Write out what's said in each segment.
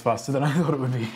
Faster than I thought it would be.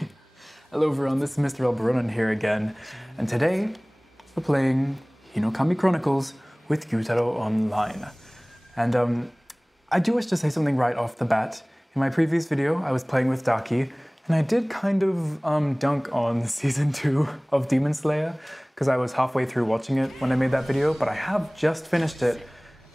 Hello everyone, this is Mr. Alberonen here again, and today we're playing Hinokami Chronicles with Gyutaro Online. And um, I do wish to say something right off the bat. In my previous video, I was playing with Daki, and I did kind of um, dunk on season 2 of Demon Slayer, because I was halfway through watching it when I made that video, but I have just finished it,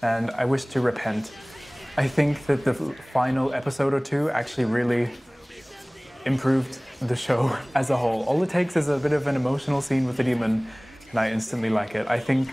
and I wish to repent. I think that the final episode or two actually really improved the show as a whole. All it takes is a bit of an emotional scene with the demon, and I instantly like it. I think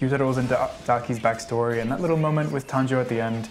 Gyutaro's and da- Daki's backstory and that little moment with Tanjiro at the end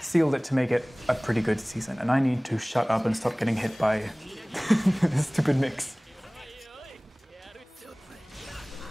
sealed it to make it a pretty good season. And I need to shut up and stop getting hit by this stupid mix.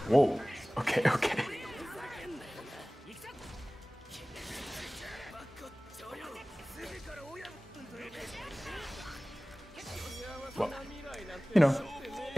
Whoa. Okay, okay.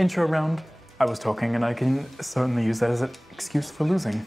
Intro round, I was talking and I can certainly use that as an excuse for losing.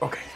Okay.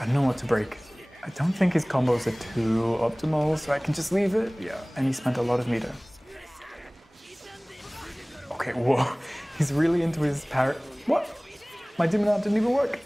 I don't know what to break. I don't think his combos are too optimal, so I can just leave it. Yeah, and he spent a lot of meter. Okay, whoa. He's really into his parrot. What? My demon art didn't even work.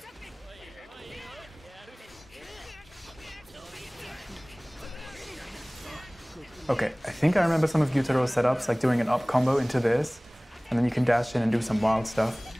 Okay, I think I remember some of Gyutaro's setups, like doing an up combo into this, and then you can dash in and do some wild stuff.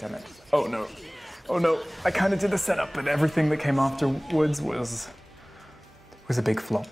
Damn it. Oh no. Oh no. I kind of did the setup, but everything that came afterwards was was a big flop.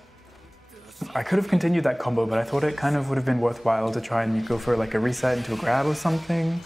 I could have continued that combo, but I thought it kind of would have been worthwhile to try and go for like a reset into a grab or something.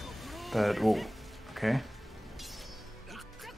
But whoa, okay.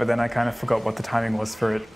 But then I kind of forgot what the timing was for it.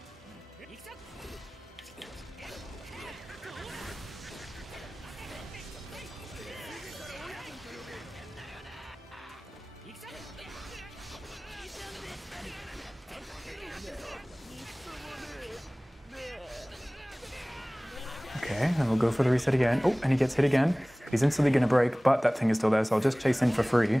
Okay, and we'll go for the reset again. Oh, and he gets hit again. He's instantly gonna break, but that thing is still there, so I'll just chase in for free.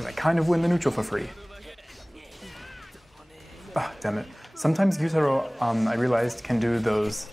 Because I kind of win the neutral for free. Ah, damn it. Sometimes Gyutaro, um, I realized, can do those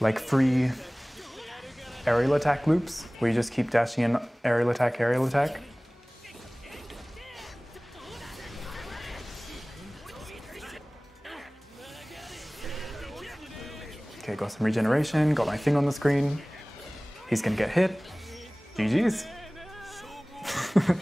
like free aerial attack loops, where you just keep dashing in aerial attack, aerial attack. Okay, got some regeneration, got my thing on the screen. He's gonna get hit. GG's.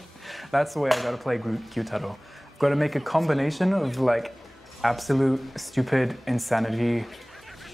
That's the way I gotta play Gu- Gyutaro. I've gotta make a combination of like absolute stupid insanity,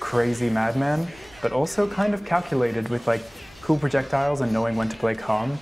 crazy madman, but also kind of calculated with like cool projectiles and knowing when to play calm.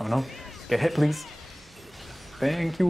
Oh no. Get hit, please. Thank you.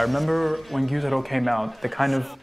I remember when Gyutaro came out, the kind of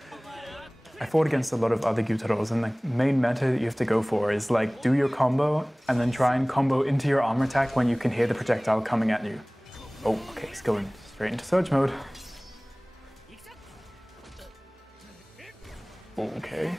I fought against a lot of other Gyutaros, and the main meta that you have to go for is like do your combo and then try and combo into your armor attack when you can hear the projectile coming at you. Oh, okay, he's going straight into surge mode. Okay.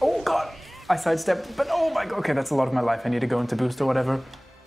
Oh god! I sidestepped, but oh my god, okay, that's a lot of my life. I need to go into boost or whatever.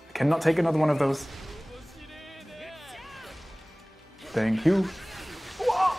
I cannot take another one of those. Thank you. Whoa.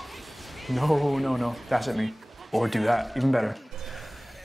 No, no, no. Dash at me. Or do that. Even better.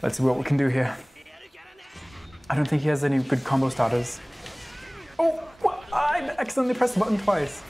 Let's see what we can do here. I don't think he has any good combo starters. Oh? I accidentally pressed the button twice.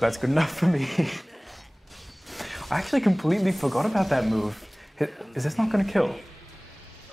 That's good enough for me. I actually completely forgot about that move. Is this not gonna kill?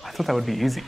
I thought that would be easy.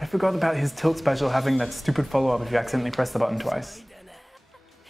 I forgot about his tilt special having that stupid follow-up if you accidentally press the button twice.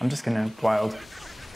I'm just gonna wild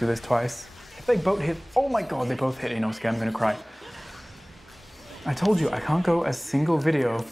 do this twice. If they both hit, oh my god, they both hit Inosuke, I'm gonna cry. I told you, I can't go a single video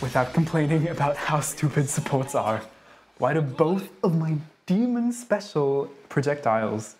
without complaining about how stupid supports are. Why do both of my demon special projectiles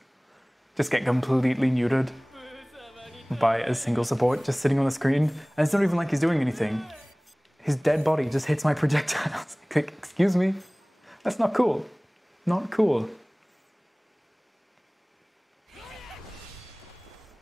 just get completely neutered by a single support just sitting on the screen? And it's not even like he's doing anything. His dead body just hits my projectiles. Excuse me? That's not cool. Not cool.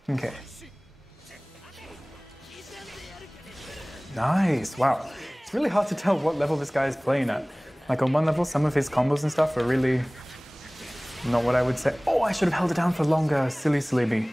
Okay. Nice, wow. It's really hard to tell what level this guy is playing at. Like on one level, some of his combos and stuff are really not what I would say. Oh, I should have held it down for longer. Silly, silly me.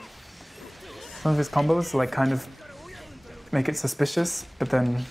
Some of his combos like kind of make it suspicious, but then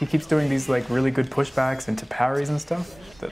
he keeps doing these like really good pushbacks into parries and stuff that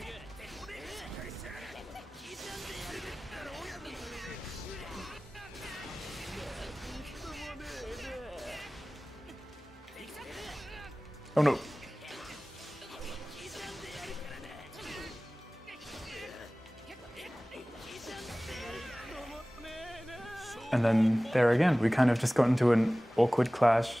again, we kind of just got into an awkward clash.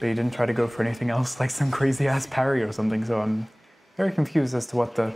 But he didn't try to go for anything else, like some crazy ass parry or something, so I'm very confused as to what the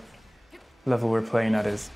level we're playing at is.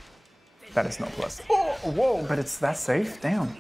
That is not plus. Oh, whoa, but it's that safe? Damn.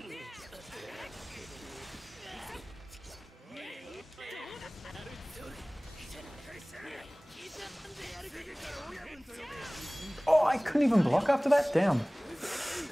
Oh, I couldn't even block after that? Damn.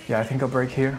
Yeah, I think I'll break here.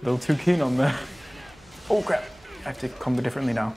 A little too keen on there. Oh crap, I have to combo differently now.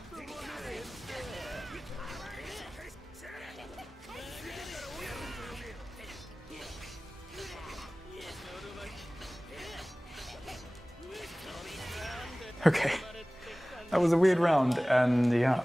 Okay, that was a weird round, and yeah,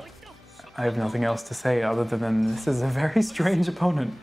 I have nothing else to say other than this is a very strange opponent.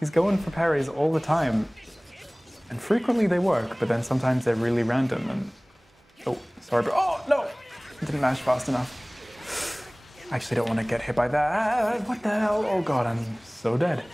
He's going for parries all the time, and frequently they work, but then sometimes they're really random. And oh, sorry, but oh no, didn't mash fast enough. I actually don't want to get hit by that. What the hell? Oh god, I'm so dead.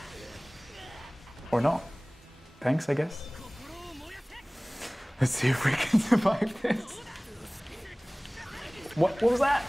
Or not. Thanks, I guess. Let's see if we can survive this. What, what was that?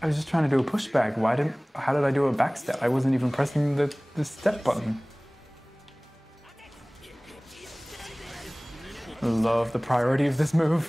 I was just trying to do a pushback. Why didn't, how did I do a backstep? I wasn't even pressing the, the step button. Love the priority of this move.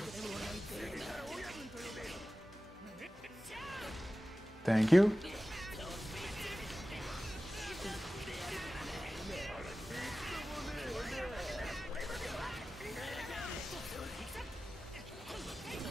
Thank you.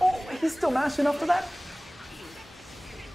Oh, he's still mashing after that?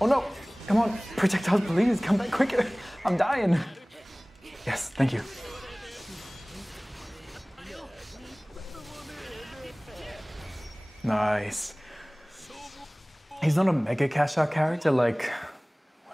Oh no, come on, projectiles, please, come back quicker. I'm dying. Yes, thank you. Nice. He's not a mega cash out character like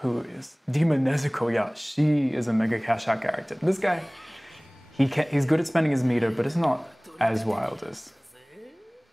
who is Demon Nezuko? Yeah, she is a mega cash out character. This guy, he can, he's good at spending his meter, but it's not as wild as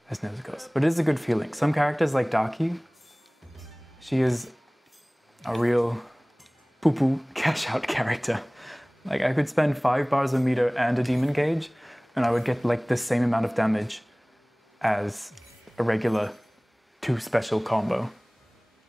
as Nezuko's. But it is a good feeling. Some characters like Daki, she is a real poo-poo cash out character. Like I could spend five bars of meter and a demon gauge and I would get like the same amount of damage as a regular two special combo.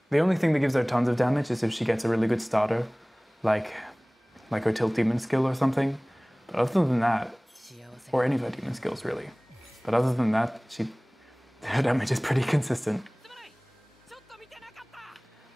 The only thing that gives her tons of damage is if she gets a really good starter, like like her tilt demon skill or something. But other than that, or any of her demon skills really. But other than that, she her damage is pretty consistent.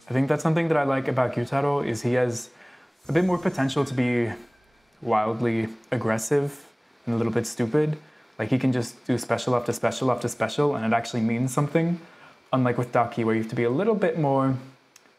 I think that's something that I like about Gyutaro is he has a bit more potential to be wildly aggressive and a little bit stupid. Like he can just do special after special after special and it actually means something. Unlike with Daki where you have to be a little bit more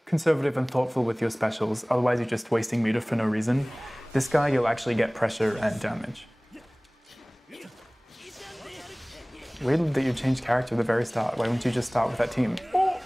conservative and thoughtful with your specials, otherwise you're just wasting meter for no reason. This guy, you'll actually get pressure and damage. Weird that you changed character at the very start. Why wouldn't you just start with that team? Oh,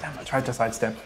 damn, I tried to sidestep.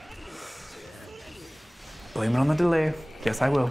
Blame it on the delay. Yes, I will.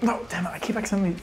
No, damn it, I keep accidentally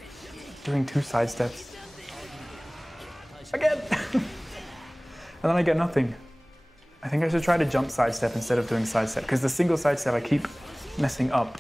doing two side steps. Again! and then I get nothing. I think I should try to jump sidestep instead of doing sidestep, because the single sidestep I keep messing up.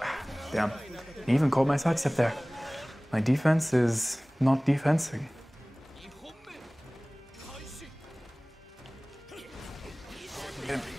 Damn. He even caught my sidestep there. My defense is not defensing.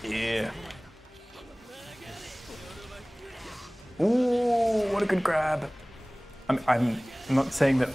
Yeah. What a good grab. I'm, I'm not saying that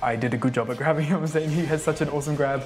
I did a good job at grabbing him, I'm saying he has such an awesome grab.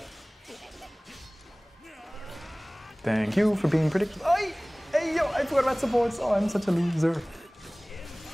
Thank you for being predictable. Hey, hey, yo, I forgot about supports. Oh, I'm such a loser.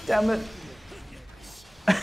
Damn it.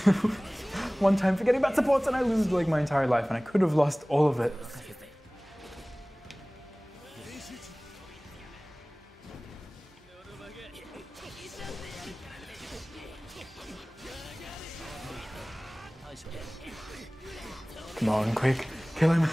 One time forgetting about supports and I lose like my entire life and I could have lost all of it. Come on, quick, kill him.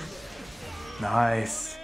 Nice.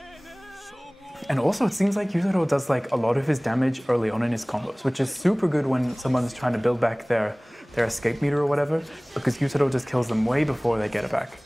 And also, it seems like Gyutaro does like a lot of his damage early on in his combos, which is super good when someone's trying to build back their, their escape meter or whatever, because Gyutaro just kills them way before they get it back.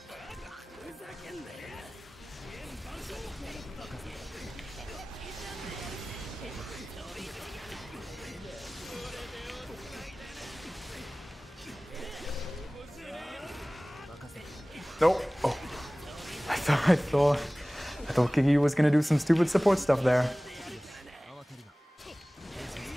Kiki was gonna do some stupid support stuff there.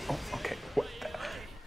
Oh, okay. What the?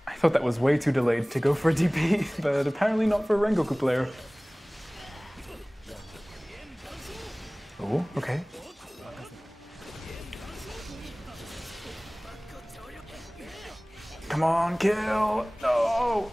I thought that was way too delayed to go for a DP, but apparently not for a Rengoku player. Oh, okay. Come on, kill! No!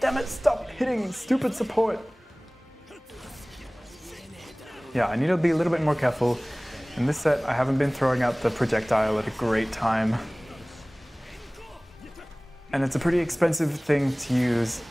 Damn it, stop hitting stupid support. Yeah, I need to be a little bit more careful. In this set, I haven't been throwing out the projectile at a great time. And it's a pretty expensive thing to use.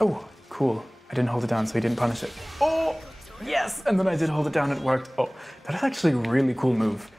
Oh, cool. I didn't hold it down, so he didn't punish it. Oh, yes! And then I did hold it down, it worked. Oh, that is actually a really cool move.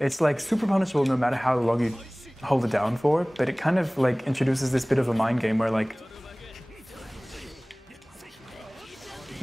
It's like super punishable no matter how long you hold it down for, but it kind of like introduces this bit of a mind game where like,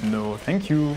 no, thank you.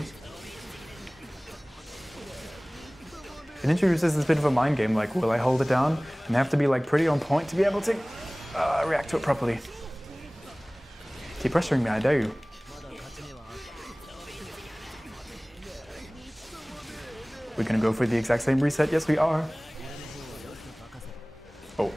It introduces this bit of a mind game like, will I hold it down? And I have to be like pretty on point to be able to uh, react to it properly. Keep pressuring me, I dare you. We're gonna go for the exact same reset? Yes, we are. Oh.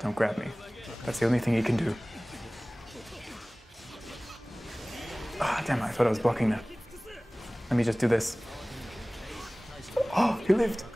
Don't grab me. That's the only thing he can do. Ah, damn, I thought I was blocking that. Let me just do this. Oh, he lived.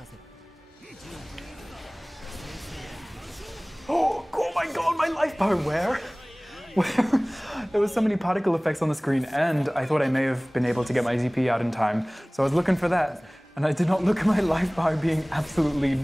Oh, oh my god, my life bar, where? Where? there was so many particle effects on the screen and I thought I may have been able to get my ZP out in time. So I was looking for that and I did not look at my life bar being absolutely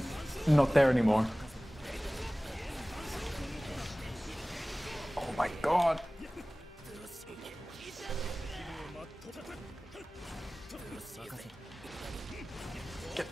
not there anymore. Oh my god.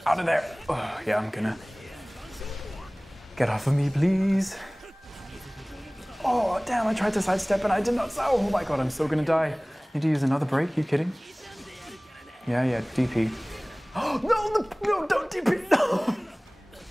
Out of there. Oh, yeah, I'm gonna. Get off of me, please. Oh, damn, I tried to sidestep and I did not. Oh my god, I'm so gonna die. Need to use another break? You kidding? Yeah, yeah, DP. Oh, no, the, no, don't DP. No.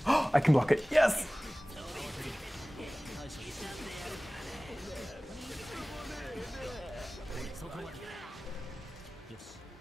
Oh, I can block it. Yes.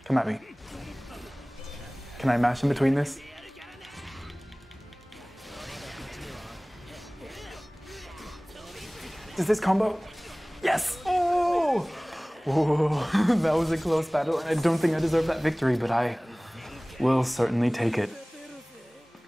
Come at me. Can I mash in between this? Does this combo? Yes! Oh! Whoa, that was a close battle, and I don't think I deserve that victory, but I will certainly take it.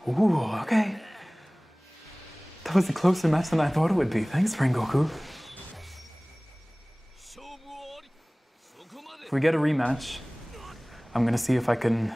Ooh, okay. That was a closer match than I thought it would be. Thanks, Rengoku. If we get a rematch, I'm gonna see if I can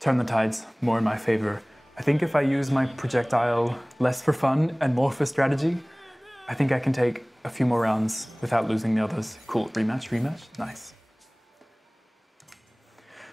turn the tides more in my favor. I think if I use my projectile less for fun and more for strategy, I think I can take a few more rounds without losing the others. Cool, rematch, rematch, nice.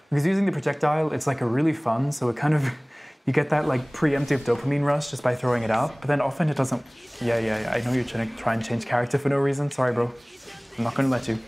Because using the projectile, it's like a really fun, so it kind of, you get that like preemptive dopamine rush just by throwing it out, but then often it doesn't. Yeah, yeah, yeah. I know you're trying to try and change character for no reason. Sorry, bro. I'm not gonna let you.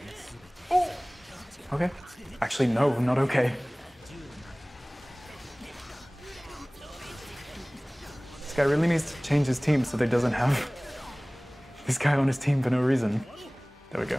Okay. Actually, no, not okay. Guy really needs to change his team so he doesn't have this guy on his team for no reason. There we go.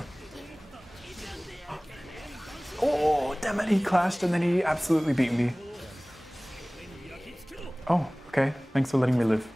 Oh, damn it, he clashed and then he absolutely beat me. Oh, okay. Thanks for letting me live.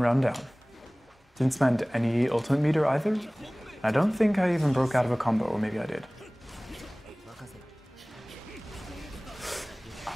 One round down. Didn't spend any ultimate meter either. I don't think I even broke out of a combo, or maybe I did.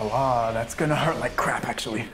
Ah, that's gonna hurt like crap, actually.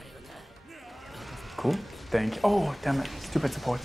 Cool, thank you. Oh, damn it, stupid support.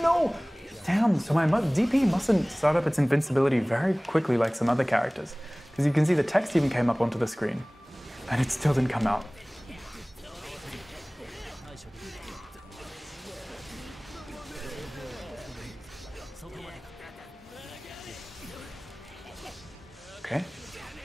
No! Damn, so my DP mustn't start up its invincibility very quickly like some other characters. Because you can see the text even came up onto the screen, and it still didn't come out.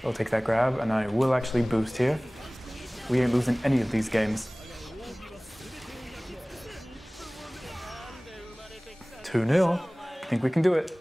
I'll take that grab, and I will actually boost here. We ain't losing any of these games. 2-0. I think we can do it.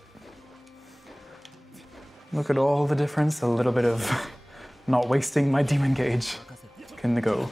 Look at all the difference. A little bit of not wasting my demon gauge. Can go.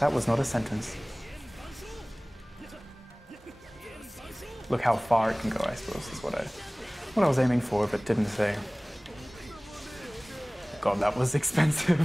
That was not a sentence. Look how far it can go, I suppose, is what I what I was aiming for, but didn't say. God, that was expensive.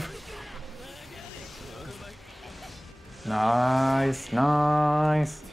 nice, nice.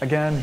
Again.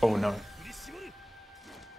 Oh no.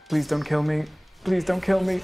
Please don't kill me. Please don't kill me.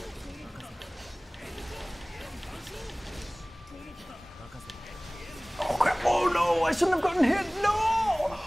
Oh crap. Oh no, I shouldn't have gotten hit. No!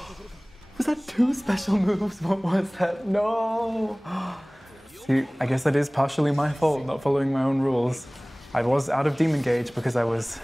Was that two special moves? What was that? No! See, I guess that is partially my fault, not following my own rules. I was out of Demon Gauge because I was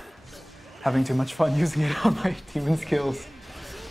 having too much fun using it on my demon skills.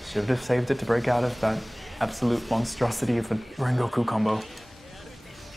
Should have saved it to break out of that absolute monstrosity of a Rengoku combo.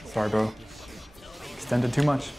Sorry, bro. Extended too much.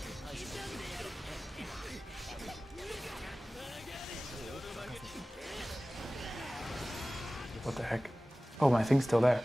What the heck? Oh, my thing's still there.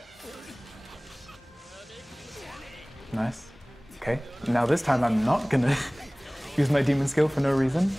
Nice. Okay, now this time I'm not gonna use my demon skill for no reason.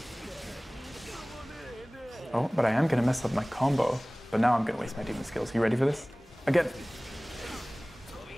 Oh, but I am gonna mess up my combo. But now I'm gonna waste my demon skills. You ready for this? Again.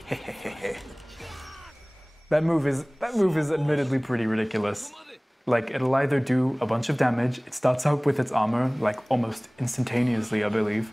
that move is that move is admittedly pretty ridiculous. Like it'll either do a bunch of damage, it starts out with its armor, like almost instantaneously, I believe.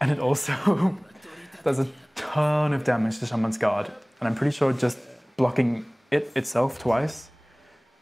And it also does a ton of damage to someone's guard, and I'm pretty sure just blocking it itself twice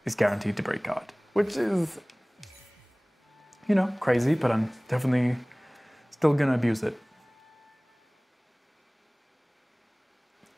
is guaranteed to break guard, which is, you know, crazy, but I'm definitely still gonna abuse it.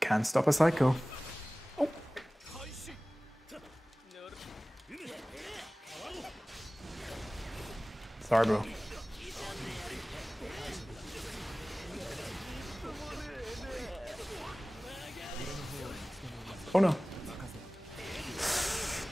Can't stop a psycho. Sorry, bro. Oh no.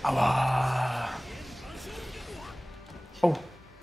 Ah. Oh,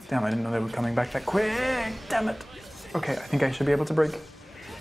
damn, I didn't know they were coming back that quick. Damn it. Okay, I think I should be able to break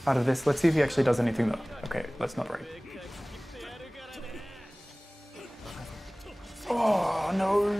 out of this. Let's see if he actually does anything though. Okay, let's not break. Oh, no.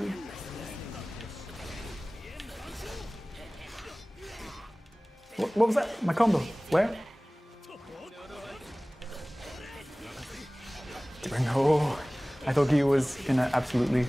What, what was that? My combo. Where? Oh, I thought he was gonna absolutely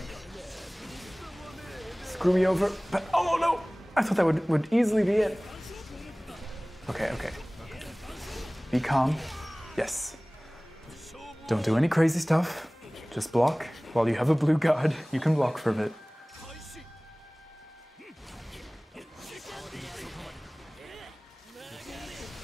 screw me over, but oh no! I thought that would, would easily be it. Okay, okay. Be calm. Yes. Don't do any crazy stuff. Just block. While you have a blue guard, you can block from it.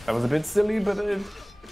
That was a bit silly, but it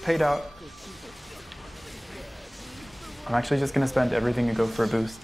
paid out. I'm actually just gonna spend everything and go for a boost.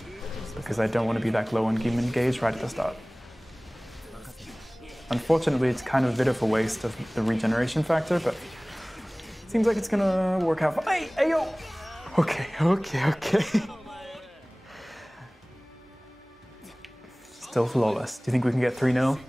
because I don't want to be that low on Demon Gauge right at the start. Unfortunately, it's kind of a bit of a waste of the regeneration factor, but seems like it's gonna work out. Hey, hey, yo! Okay, okay, okay. Still flawless. Do you think we can get 3 0?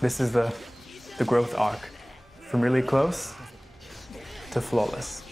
This is the, the growth arc from really close to flawless.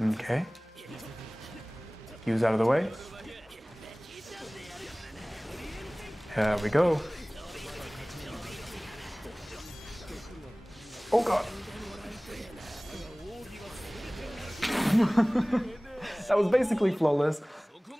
Okay. Use out of the way. Here we go. Oh god. that was basically flawless.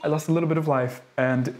I lost a little bit of life and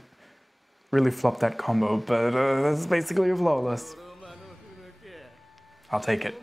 really flopped that combo, but uh, that's basically flawless. I'll take it.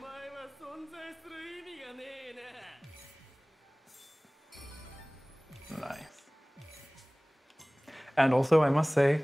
And also, I must say,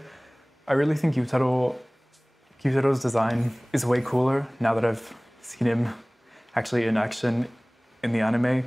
I really think Gyutaro, Gyutaro's design is way cooler now that I've seen him actually in action in the anime,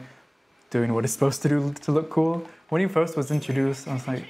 doing what he's supposed to do to look cool. When he first was introduced, I was like,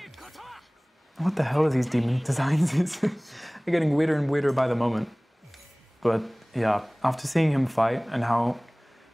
what the hell are these demon designs? They're getting weirder and weirder by the moment. But yeah, after seeing him fight and how,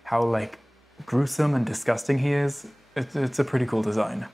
how like gruesome and disgusting he is, it, it's a pretty cool design.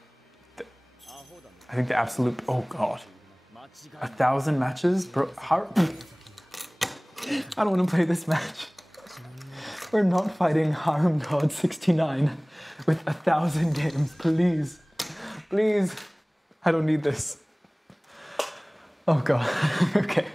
I think the absolute, oh god. A thousand matches? Bro, how, I don't want to play this match. We're not fighting Harem God 69 with a thousand games, please. Please. I don't need this. Oh god, okay.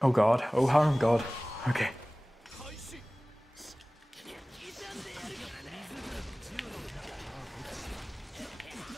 Oh god, oh Harem God, okay.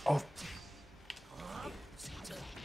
Oh.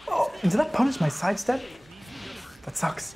Oh, did that punish my sidestep? That sucks.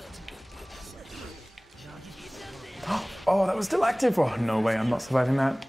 Oh, that was still active. Oh, no way, I'm not surviving that.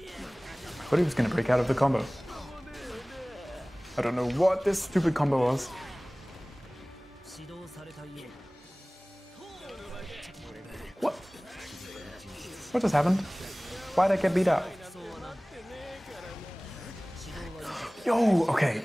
I thought he was going to break out of the combo. I don't know what this stupid combo was. What? What just happened? Why did I get beat up? Yo, okay.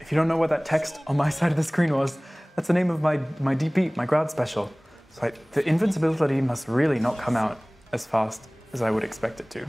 If you don't know what that text on my side of the screen was, that's the name of my, my DP, my grad special. So I, the invincibility must really not come out as fast as I would expect it to.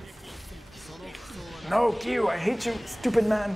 No, Q, I hate you, stupid man.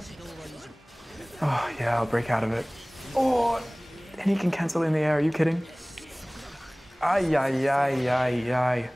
Oh, yeah, I'll break out of it. Oh, and he can cancel in the air, are you kidding? Ay, ay, ay, ay, ay.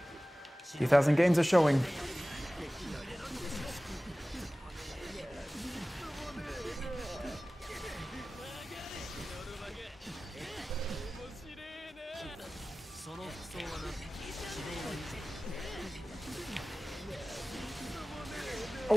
2,000 games are showing.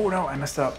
Oh no, I messed up.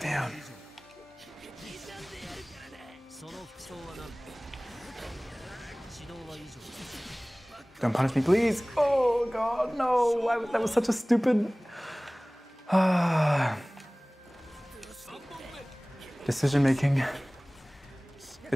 Damn. Don't punish me, please. Oh god, no. I, that was such a stupid decision making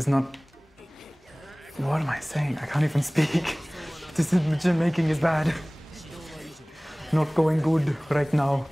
is not. What am I saying? I can't even speak. This decision making is bad. Not going good right now.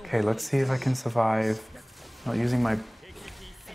Okay, let's see if I can survive. Not using my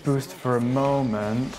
boost for a moment.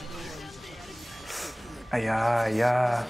Ah, yeah, yeah.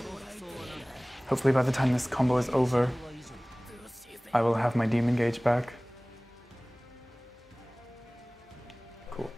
Hopefully by the time this combo is over, I will have my demon gauge back. Cool.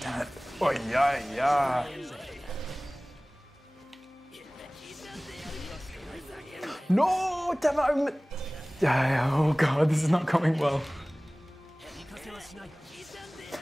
Damn. Oh, yeah, yeah. No, damn it. Oh god, this is not going well.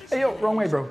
Hey yo, wrong way, bro.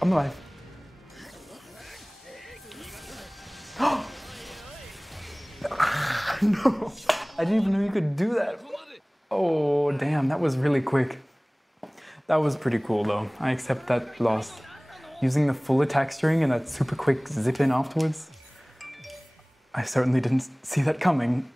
I'm alive. no, I didn't even know you could do that. Oh, damn, that was really quick. That was pretty cool though. I accept that loss. Using the full attack string and that super quick zip in afterwards. I certainly didn't see that coming,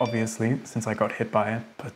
obviously, since I got hit by it, but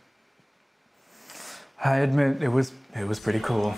I admit it was it was pretty cool.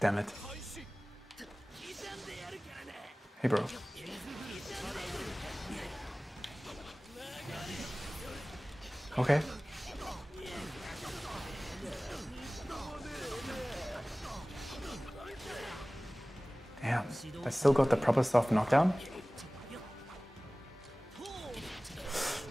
Damn it. Hey bro. Okay. Damn, I still got the proper soft knockdown?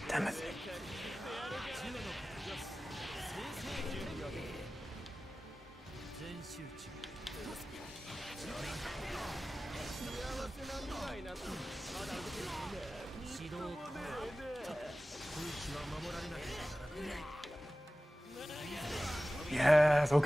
Damn it.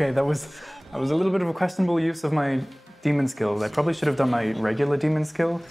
Okay, that was that was a little bit of a questionable use of my demon skills. I probably should have done my regular demon skill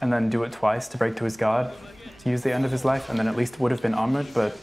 and then do it twice to break to his guard to use the end of his life, and then at least would have been armored, but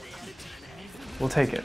we'll take it.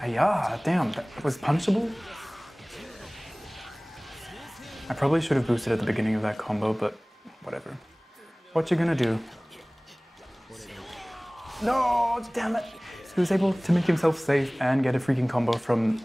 Ah, yeah, damn, that was punishable? I probably should have boosted at the beginning of that combo, but whatever. What you gonna do? No, damn it! He was able to make himself safe and get a freaking combo from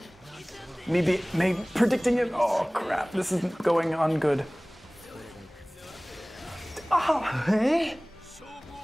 me, be, me predicting it. Oh crap, this isn't going on good. Ah, hey?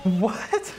What?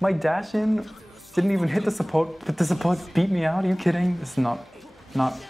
My dash in didn't even hit the support, but the support beat me out. Are you kidding? This is not, not,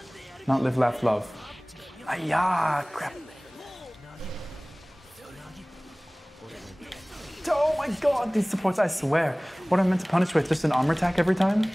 not live, laugh, love. Ah, yeah, crap. Oh my god, these supports, I swear. What am I meant to punish with? Just an armor attack every time?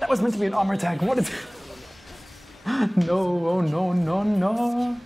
That was meant to be an armor attack. What is No, oh no, no, no.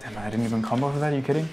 Damn, I didn't even combo for that, are you kidding?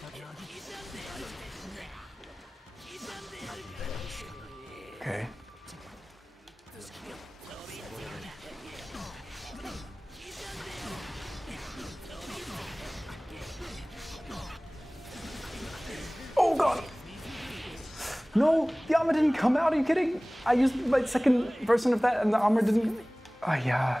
No, the armor didn't come out, are you kidding? I used my second version of that and the armor didn't... Oh yeah.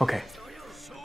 Okay.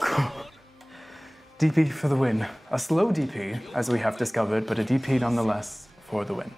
DP for the win. A slow DP, as we have discovered, but a DP nonetheless for the win.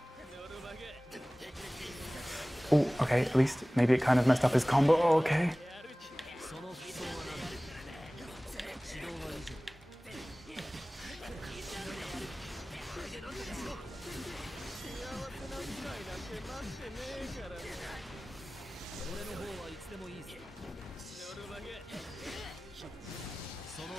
Oh, okay, at least maybe it kind of messed up his combo. Oh, okay.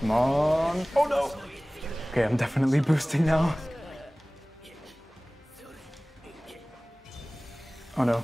Come on. Oh no! Okay, I'm definitely boosting now. Oh no.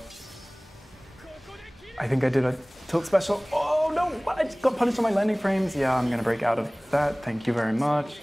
I think I did a tilt special. Oh no! I just got punished on my landing frames. Yeah, I'm gonna break out of that. Thank you very much.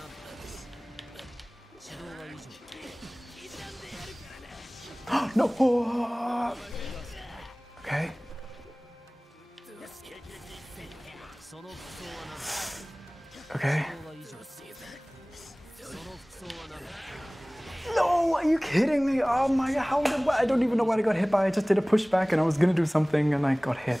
Hit by. I just did a pushback and I was gonna do something and I got hit.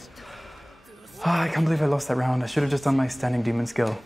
Oh, I can't believe I lost that round. I should have just done my standing demon skill.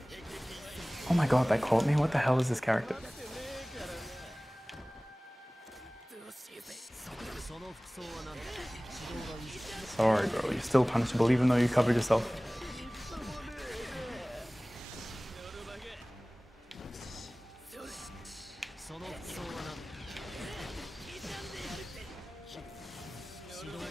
Oh my god, that caught me? What the hell is this character? Sorry, bro. You're still punishable even though you covered yourself.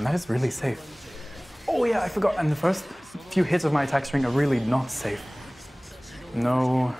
Damn, that is really safe. Oh yeah, I forgot. And the first few hits of my attack string are really not safe. No.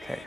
Okay.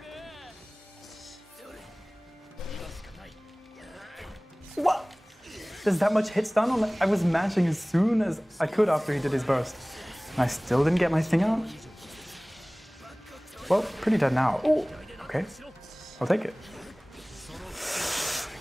What? There's that much hit stun on I was mashing as soon as I could after he did his burst. And I still didn't get my thing out? Well, pretty dead now. Oh, okay. I'll take it.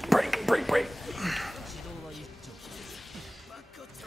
Break, break, break.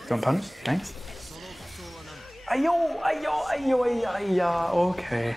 Don't punish, thanks. Ayo, ayo, ayo, ayo, okay.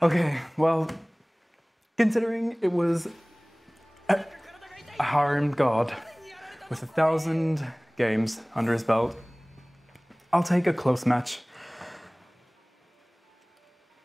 Okay, well, considering it was a, a harem god with a thousand games under his belt, I'll take a close match.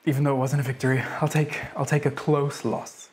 Even though it wasn't a victory, I'll take I'll take a close loss.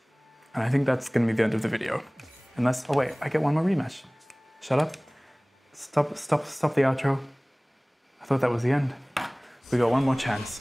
And I think that's gonna be the end of the video. Unless oh wait, I get one more rematch. Shut up. Stop, stop, stop the outro. I thought that was the end. We got one more chance.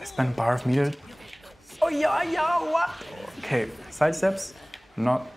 I spent a bar of meter. Oh yeah, yeah, what? Okay, side steps. Not.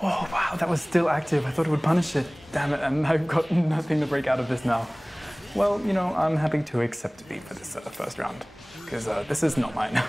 Oh wow, that was still active. I thought it would punish it. Damn it, and I've got nothing to break out of this now. Well, you know, I'm happy to accept defeat for this uh, first round, because uh, this is not mine.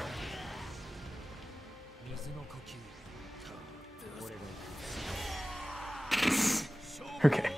okay,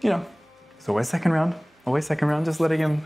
you know, it's always second round, always second round, just letting him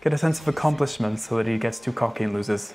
get a sense of accomplishment so that he gets too cocky and loses.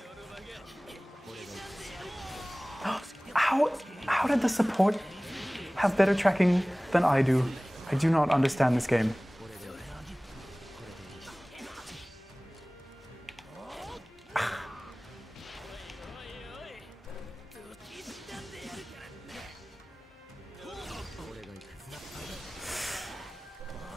How, how did the support have better tracking than I do? I do not understand this game.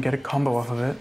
Get a combo off of it.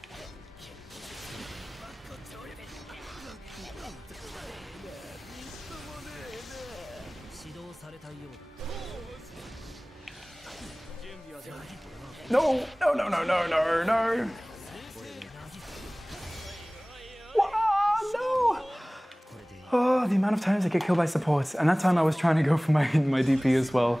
Killed by supports. And that time I was trying to go for my, my DP as well.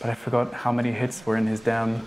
But I forgot how many hits were in his damn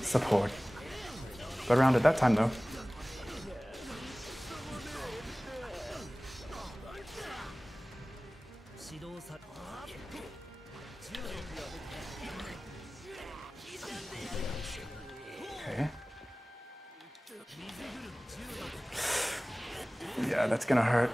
support. Got around it that time though. Okay. Yeah, that's gonna hurt.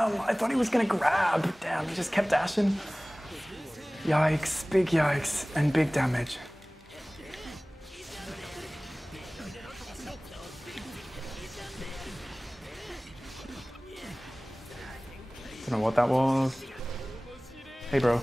Damn, I thought he was gonna grab. Damn, he just kept dashing. Yikes, big yikes, and big damage. Don't know what that was. Hey, bro.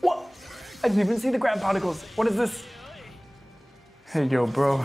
What? I didn't even see the grab particles. What is this? Hey, yo, bro.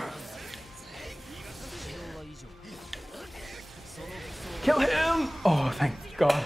Oh, thank God.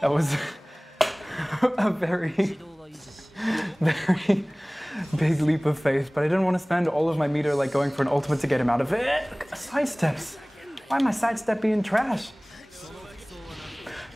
That was a very, very big leap of faith, but I didn't want to spend all of my meter like going for an ultimate to get him out of it. Side steps. Why am I sidestep being trash?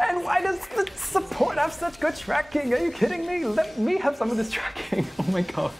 And why does the support have such good tracking? Are you kidding me? Let me have some of this tracking. Oh my god.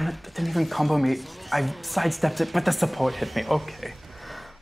Damn it, that didn't even combo me. I sidestepped it, but the support hit me. Okay.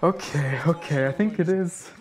Okay, okay, I think it is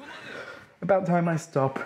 about time I stop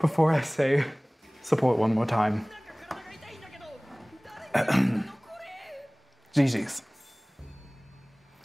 before I say support one more time. GG's.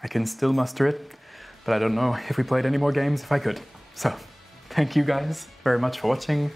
I can still muster it, but I don't know if we played any more games if I could. So, thank you guys very much for watching.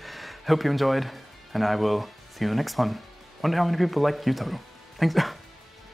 Hope you enjoyed, and I will see you in the next one. Wonder how many people like Gyutaro. Thanks.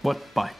What? Bye.